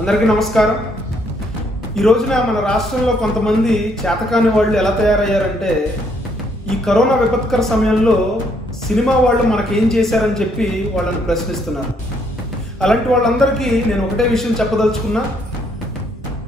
అందరికీ నమస్కారం. ఈ రోజున మన రాష్ట్రంలో కొంతమంది చేతకాని వాళ్ళు ఎలా తయారయ్యారంటే ఈ కరోనా విపత్కర సమయంలో సినిమా వాళ్ళు మనకేం చేశారని చెప్పి వాళ్ళని ప్రశ్నిస్తున్నారు. అలాంటి వాళ్ళందరికీ నేను ఒకటే విషయం చెప్పదలుచుకున్నా.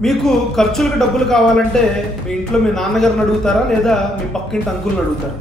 మీకు ఖర్చులకు డబ్బులు కావాలంటే మీ ఇంట్లో మీ నాన్నగారిని అడుగుతారా లేదా మీ పక్కింటి అంకుల్ని అడుగుతారా?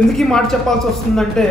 ఎందుకు ఈ మాట చెప్పాల్సి వస్తుందంటే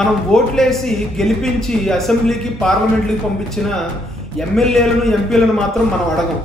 మనం ఓట్లేసి గెలిపించి అసెంబ్లీకి పార్లమెంట్కి పంపించిన ఎమ్మెల్యేలను ఎంపీలను మాత్రం మనం అడగం.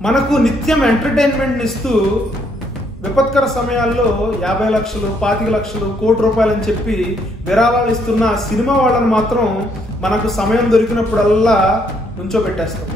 మనకు నిత్యం ఎంటర్టైన్మెంట్ని ఇస్తూ విపత్కర సమయాల్లో యాభై లక్షలు పాతిక లక్షలు కోటి రూపాయలు అని చెప్పి విరాళాలు ఇస్తున్న సినిమా వాళ్ళని మాత్రం మనకు సమయం దొరికినప్పుడల్లా నుంచోబెట్టేస్తాం.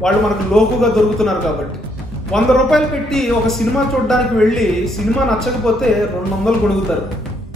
వాళ్ళు మనకు లోకుగా దొరుకుతున్నారు కాబట్టి. వంద రూపాయలు పెట్టి ఒక సినిమా చూడడానికి వెళ్ళి సినిమా నచ్చకపోతే రెండు వందలు కొడుగుతారు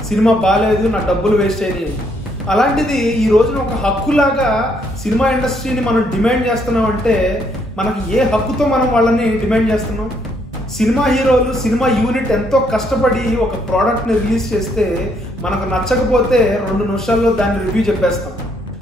సినిమా బాగాలేదు నా డబ్బులు వేస్ట్ అయినాయి. అలాంటిది ఈ రోజున ఒక హక్కులాగా సినిమా ఇండస్ట్రీని మనం డిమాండ్ చేస్తున్నాం అంటే మనకి ఏ హక్కుతో మనం వాళ్ళని డిమాండ్ చేస్తున్నాం? సినిమా హీరోలు సినిమా యూనిట్ ఎంతో కష్టపడి ఒక ప్రోడక్ట్ని రిలీజ్ చేస్తే మనకు నచ్చకపోతే రెండు నిమిషాల్లో దాన్ని రివ్యూ చెప్పేస్తాం.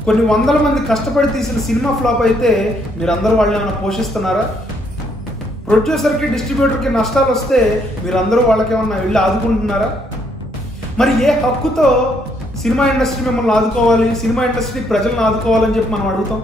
కొన్ని వందల మంది కష్టపడి తీసిన సినిమా ఫ్లాప్ అయితే మీరందరూ వాళ్ళని ఏమైనా పోషిస్తున్నారా? ప్రొడ్యూసర్కి డిస్ట్రిబ్యూటర్కి నష్టాలు వస్తే మీరందరూ వాళ్ళకేమన్నా వెళ్ళి ఆదుకుంటున్నారా? మరి ఏ హక్కుతో సినిమా ఇండస్ట్రీ మిమ్మల్ని ఆదుకోవాలి సినిమా ఇండస్ట్రీ ప్రజలను ఆదుకోవాలని చెప్పి మనం అడుగుతాం.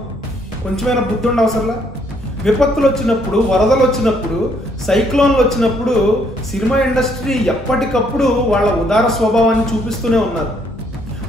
కొంచెమైనా బుద్ధి ఉండవసరంలా విపత్తులు వచ్చినప్పుడు వరదలు వచ్చినప్పుడు సైక్లోన్లు వచ్చినప్పుడు సినిమా ఇండస్ట్రీ ఎప్పటికప్పుడు వాళ్ళ ఉదార స్వభావాన్ని చూపిస్తూనే ఉన్నారు.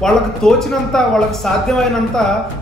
వాళ్ళకి తోచినంత వాళ్ళకి సాధ్యమైనంత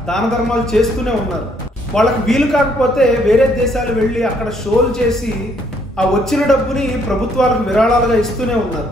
దాన ధర్మాలు చేస్తూనే ఉన్నారు. వాళ్ళకి వీలు కాకపోతే వేరే దేశాలు వెళ్ళి అక్కడ షోలు చేసి ఆ వచ్చిన డబ్బుని ప్రభుత్వాలకు విరాళాలుగా ఇస్తూనే ఉన్నారు.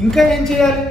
ఇంకా ఏం చేయాలి?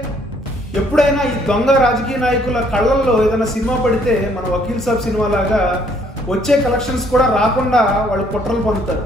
ఎప్పుడైనా ఈ దొంగ రాజకీయ నాయకుల కళ్ళల్లో ఏదైనా సినిమా పడితే మన వకీల్ సాబ్ సినిమా లాగా వచ్చే కలెక్షన్స్ కూడా రాకుండా వాళ్ళు కుట్రలు పొందుతారు.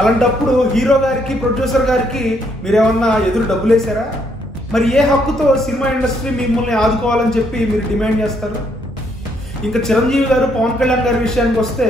అలాంటప్పుడు హీరో గారికి ప్రొడ్యూసర్ గారికి మీరేమన్నా ఎదురు డబ్బులు వేసారా మరి ఏ హక్కుతో సినిమా ఇండస్ట్రీ మిమ్మల్ని ఆదుకోవాలని చెప్పి మీరు డిమాండ్ చేస్తారు? ఇంకా చిరంజీవి గారు పవన్ కళ్యాణ్ గారి విషయానికి వస్తే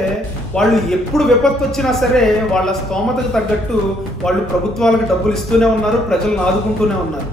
వాళ్ళు ఎప్పుడు విపత్తు వచ్చినా సరే వాళ్ళ స్తోమతకు తగ్గట్టు వాళ్ళు ప్రభుత్వాలకు డబ్బులు ఇస్తూనే ఉన్నారు ప్రజలను ఆదుకుంటూనే ఉన్నారు.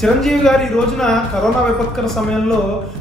చిరంజీవి గారు ఈ రోజున కరోనా విపత్కర సమయంలో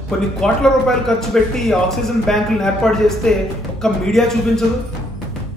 కొన్ని కోట్ల రూపాయలు ఖర్చు పెట్టి ఆక్సిజన్ బ్యాంకులను ఏర్పాటు చేస్తే ఒక్క మీడియా చూపించదు.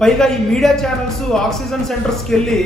పైగా ఈ మీడియా ఛానల్స్ ఆక్సిజన్ సెంటర్స్కి వెళ్ళి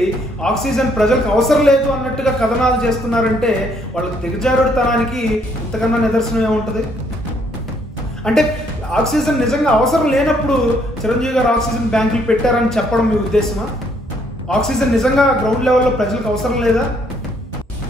ఆక్సిజన్ ప్రజలకు అవసరం లేదు అన్నట్టుగా కథనాలు చేస్తున్నారంటే వాళ్ళ దిగజారుడుతనానికి ఇంతకన్నా నిదర్శనం ఏముంటుంది? అంటే ఆక్సిజన్ నిజంగా అవసరం లేనప్పుడు చిరంజీవి గారు ఆక్సిజన్ బ్యాంకులు పెట్టారని చెప్పడం మీ ఉద్దేశమా? ఆక్సిజన్ నిజంగా గ్రౌండ్ లెవెల్లో ప్రజలకు అవసరం లేదా?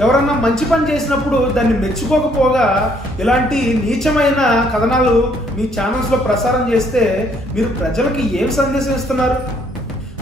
ఎవరన్నా మంచి పని చేసినప్పుడు దాన్ని మెచ్చుకోకపోగా ఇలాంటి నీచమైన కథనాలు మీ ఛానల్స్లో ప్రసారం చేస్తే మీరు ప్రజలకి ఏం సందేశం ఇస్తున్నారు?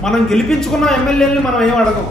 మనం గెలిపించుకున్న ఎమ్మెల్యేలని మనం ఏం అడగం?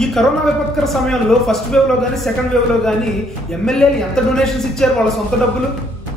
ఈ కరోనా విపత్కర సమయంలో ఫస్ట్ వేవ్లో కానీ సెకండ్ వేవ్లో కానీ ఎమ్మెల్యేలు ఎంత డొనేషన్స్ ఇచ్చారు? వాళ్ళ సొంత డబ్బులు?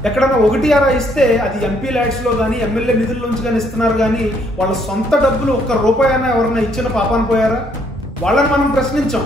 ఎక్కడైనా ఒకటి అరా ఇస్తే అది ఎంపీ ల్యాడ్స్లో కానీ ఎమ్మెల్యే నిధుల నుంచి కానీ ఇస్తున్నారు కానీ వాళ్ళ సొంత డబ్బులు ఒక్క రూపాయి అయినా ఇచ్చిన పాపాన పోయారా? వాళ్ళని మనం ప్రశ్నించాం.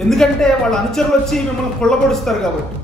ఎందుకంటే వాళ్ళ అనుచరులు వచ్చి మిమ్మల్ని కొల్లబొడుస్తారు కాబట్టి.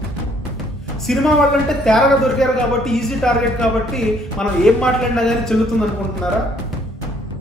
సినిమా వాళ్ళంటే తేరగా దొరికారు కాబట్టి ఈజీ టార్గెట్ కాబట్టి మనం ఏం మాట్లాడినా కానీ చెల్లుతుంది అనుకుంటున్నారా?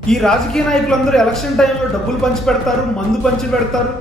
ఈ రాజకీయ నాయకులందరూ ఎలక్షన్ టైంలో డబ్బులు పంచి పెడతారు మందు పంచి పెడతారు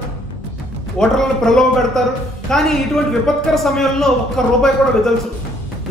ఓటర్లను ప్రలోభ పెడతారు. కానీ ఇటువంటి విపత్కర సమయంలో ఒక్క రూపాయి కూడా వెదల్చు.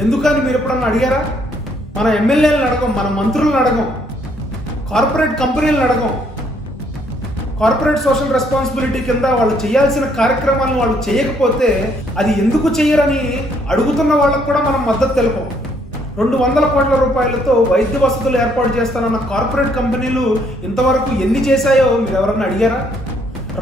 ఎందుకని మీరు ఎప్పుడన్నా అడిగారా? మన ఎమ్మెల్యేలను అడగం మన మంత్రులను అడగం కార్పొరేట్ కంపెనీలను అడగం. కార్పొరేట్ సోషల్ రెస్పాన్సిబిలిటీ కింద వాళ్ళు చేయాల్సిన కార్యక్రమాలను వాళ్ళు చేయకపోతే అది ఎందుకు చేయరని అడుగుతున్న వాళ్ళకు కూడా మనం మద్దతు తెలుపం. రెండు వందల కోట్ల రూపాయలతో వైద్య వసతులు ఏర్పాటు చేస్తానన్న కార్పొరేట్ కంపెనీలు ఇంతవరకు ఎన్ని చేశాయో మీరు ఎవరన్నా అడిగారా?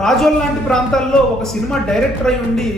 రాజోల్ లాంటి ప్రాంతాల్లో ఒక సినిమా డైరెక్టర్ అయి ఉండి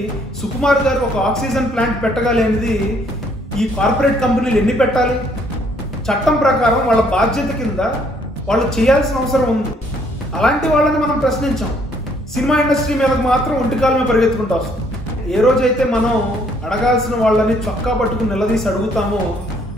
సుకుమార్ గారు ఒక ఆక్సిజన్ ప్లాంట్ పెట్టగలేనిది ఈ కార్పొరేట్ కంపెనీలు ఎన్ని పెట్టాలి? చట్టం ప్రకారం వాళ్ళ బాధ్యత కింద వాళ్ళు చేయాల్సిన అవసరం ఉంది. అలాంటి వాళ్ళని మనం ప్రశ్నించాం. సినిమా ఇండస్ట్రీ మీదకి మాత్రం ఒంటికాలమే పరిగెత్తుకుంటూ వస్తాం. ఏ రోజైతే మనం అడగాల్సిన వాళ్ళని చొక్కా పట్టుకుని నిలదీసి అడుగుతామో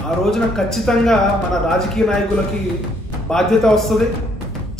ఆ రోజున ఖచ్చితంగా మన రాజకీయ నాయకులకి బాధ్యత వస్తుంది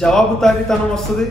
జవాబుదారీతనం వస్తుంది.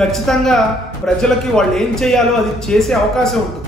ఖచ్చితంగా ప్రజలకి వాళ్ళు ఏం చేయాలో అది చేసే అవకాశం ఉంటుంది.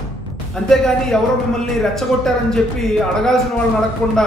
అంతేగాని ఎవరో మిమ్మల్ని రెచ్చగొట్టారని చెప్పి అడగాల్సిన వాళ్ళని అడగకుండా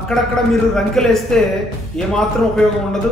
అక్కడక్కడ మీరు రంకెలేస్తే ఏమాత్రం ఉపయోగం ఉండదు.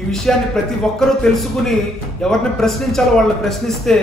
ఈ విషయాన్ని ప్రతి ఒక్కరూ తెలుసుకుని ఎవరిని ప్రశ్నించాలో వాళ్ళని ప్రశ్నిస్తే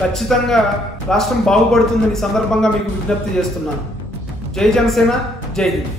ఖచ్చితంగా రాష్ట్రం బాగుపడుతుందని సందర్భంగా మీకు విజ్ఞప్తి చేస్తున్నాను. జై జనసేన జై హింద్.